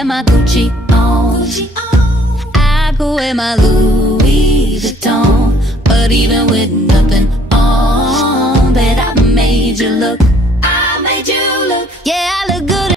have my Gucci on. I could wear my Louis Vuitton. But even with nothing on, bet I made you look